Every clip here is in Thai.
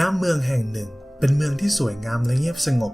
น้ำเมืองแห่งหนึ่ง เป็นเมืองที่สวยงามและเงียบสงบ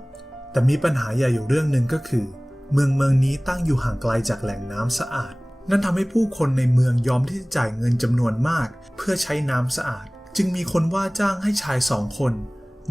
แต่มีปัญหาใหญ่อยู่เรื่องหนึ่งก็คือ เมืองเมืองนี้ตั้งอยู่ห่างไกลจากแหล่งน้ำสะอาด นั่นทำให้ผู้คนในเมืองยอมที่จะจ่ายเงินจำนวนมาก เพื่อใช้น้ำสะอาด จึงมีคนว่าจ้างให้ชายสองคน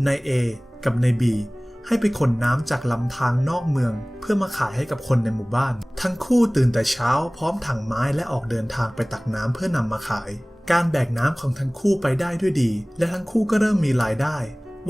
นาย A กับนาย B ให้ไปขนน้ำจากลำธารนอกเมือง เพื่อมาขายให้กับคนในหมู่บ้าน ทั้งคู่ตื่นแต่เช้าพร้อมถังไม้และออกเดินทางไปตักน้ำเพื่อนำมาขาย การแบกน้ำของทั้งคู่ไปได้ด้วยดี และทั้งคู่ก็เริ่มมีรายได้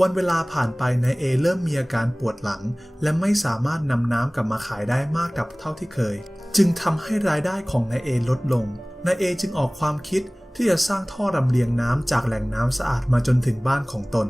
วันเวลาผ่านไปนายเอเริ่มมีอาการปวดหลัง และไม่สามารถนำน้ำกลับมาขายได้มากกับเท่าที่เคย จึงทำให้รายได้ของนายเอลดลงนายเอจึงออกความคิดที่จะสร้างท่อลำเลียงน้ำจากแหล่งน้ำสะอาดมาจนถึงบ้านของตน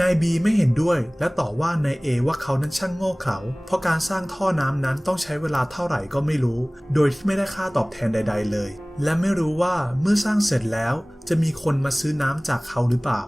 นายบีไม่เห็นด้วย และต่อว่านายเอว่าเขานั้นช่างโง่เขลาเพราะการสร้างท่อน้ำนั้นต้องใช้เวลาเท่าไหร่ก็ไม่รู้ โดยที่ไม่ได้ค่าตอบแทนใด ๆ เลย และไม่รู้ว่าเมื่อสร้างเสร็จแล้ว จะมีคนมาซื้อน้ำจากเขาหรือเปล่า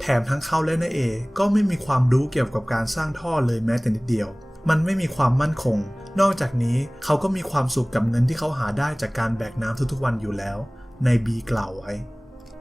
แถมทั้งเขาและนายเอก็ไม่มีความรู้เกี่ยวกับการสร้างท่อเลยแม้แต่นิดเดียว มันไม่มีความมั่นคง นอกจากนี้เขาก็มีความสุขกับเงินที่เขาหาได้จากการแบกน้ำทุกๆวันอยู่แล้วนายบีกล่าวไว้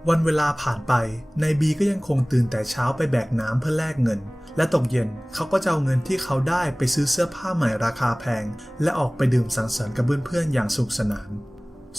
วันเวลาผ่านไปนายบีก็ยังคงตื่นแต่เช้าไปแบกน้ำเพื่อแลกเงิน และตกเย็นเขาก็จะเอาเงินที่เขาได้ไปซื้อเสื้อผ้าใหม่ราคาแพง และออกไปดื่มสังสรรค์กับเพื่อนๆอย่างสนุกสนาน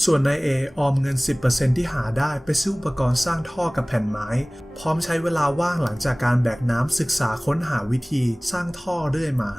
ส่วนนายเอออมเงิน 10%ที่หาได้ไปซื้ออุปกรณ์สร้างท่อกับแผ่นไม้ พร้อมใช้เวลาว่างหลังจากการแบกน้ำศึกษาค้นหาวิธีสร้างท่อเรื่อยมา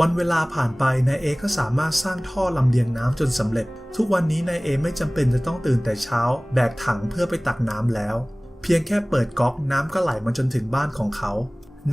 วันเวลาผ่านไปนายเอก็สามารถสร้างท่อลำเลียงน้ำจนสำเร็จ ทุกวันนี้นายเอไม่จำเป็นจะต้องตื่นแต่เช้า แบกถังเพื่อไปตักน้ำแล้ว เพียงแค่เปิดก๊อกน้ำก็ไหลมาจนถึงบ้านของเขา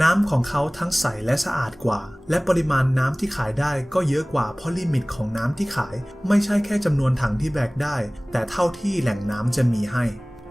น้ำของเขาทั้งใสและสะอาดกว่า และปริมาณน้ำที่ขายได้ก็เยอะกว่าเพราะลิมิตของน้ำที่ขาย ไม่ใช่แค่จำนวนถังที่แบกได้ แต่เท่าที่แหล่งน้ำจะมีให้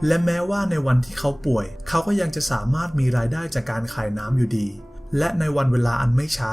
และแม้ว่าในวันที่เขาป่วย เขาก็ยังจะสามารถมีรายได้จากการขายน้ำอยู่ดี และในวันเวลาอันไม่ช้า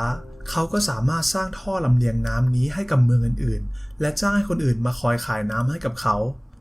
เขาก็สามารถสร้างท่อลำเลียงน้ำนี้ให้กับเมืองอื่นๆ และจ้างให้คนอื่นมาคอยขายน้ำให้กับเขา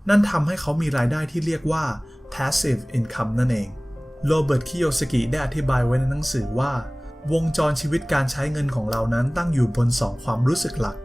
นั่นทำให้เขามีรายได้ที่เรียกว่า passive income นั่นเอง โรเบิร์ต คิโยสกิได้อธิบายไว้ในหนังสือว่า วงจรชีวิตการใช้เงินของเรานั้นตั้งอยู่บนสองความรู้สึกหลัก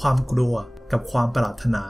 ความกลัวกับความปรารถนา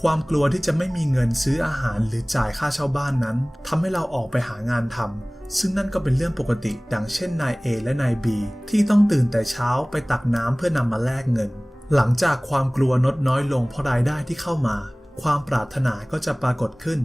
ความกลัวที่จะไม่มีเงินซื้ออาหารหรือจ่ายค่าเช่าบ้านนั้นทำให้เราออกไปหางานทำซึ่งนั่นก็เป็นเรื่องปกติ ดังเช่นนาย A และนาย B ที่ต้องตื่นแต่เช้าไปตักน้ำเพื่อนำมาแลกเงิน หลังจากความกลัวลดน้อยลงเพราะรายได้ที่เข้ามา ความปรารถนาก็จะปรากฏขึ้น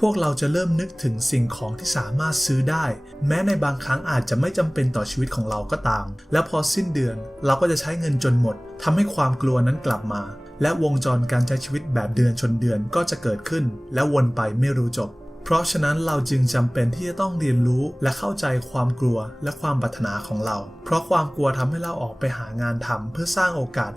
พวกเราจะเริ่มนึกถึงสิ่งของที่สามารถซื้อได้ แม้ในบางครั้งอาจจะไม่จำเป็นต่อชีวิตของเราก็ตาม และพอสิ้นเดือนเราก็จะใช้เงินจนหมดทำให้ความกลัวนั้นกลับมา และวงจรการใช้ชีวิตแบบเดือนชนเดือนก็จะเกิดขึ้น และวนไปไม่รู้จบ เพราะฉะนั้นเราจึงจำเป็นที่จะต้องเรียนรู้และเข้าใจความกลัวและความปรารถนาของเรา เพราะความกลัวทำให้เราออกไปหางานทำเพื่อสร้างโอกาส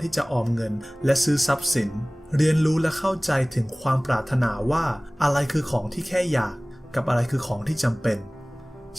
ที่จะออมเงิน และซื้อทรัพย์สิน เรียนรู้และเข้าใจถึงความปรารถนาว่า อะไรคือของที่แค่อยาก กับอะไรคือของที่จำเป็น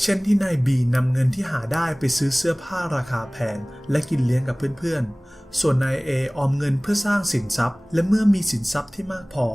เช่นที่นายบีนำเงินที่หาได้ไปซื้อเสื้อผ้าราคาแพงและกินเลี้ยงกับเพื่อนๆ ส่วนนายเอออมเงินเพื่อสร้างสินทรัพย์ และเมื่อมีสินทรัพย์ที่มากพอ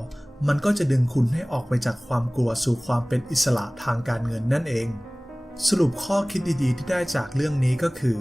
มันก็จะดึงคุณให้ออกไปจากความกลัวสู่ความเป็นอิสระทางการเงินนั่นเอง สรุปข้อคิดดีๆ ที่ได้จากเรื่องนี้ก็คือ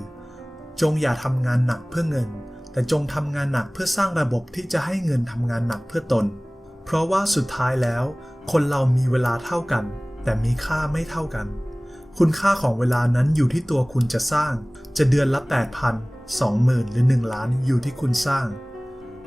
จงอย่าทำงานหนักเพื่อเงิน แต่จงทำงานหนักเพื่อสร้างระบบที่จะให้เงินทำงานหนักเพื่อตน เพราะว่าสุดท้ายแล้ว คนเรามีเวลาเท่ากัน แต่มีค่าไม่เท่ากัน คุณค่าของเวลานั้นอยู่ที่ตัวคุณจะสร้าง จะเดือนละ 8,000 20,000 หรือ 1 ล้านอยู่ที่คุณสร้าง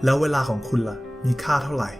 แล้วเวลาของคุณล่ะ มีค่าเท่าไหร่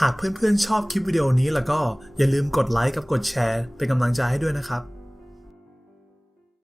หากเพื่อนๆชอบคลิปวิดีโอนี้แล้วก็อย่าลืมกดไลค์กับกดแชร์เป็นกำลังใจให้ด้วยนะครับ